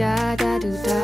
da da do da.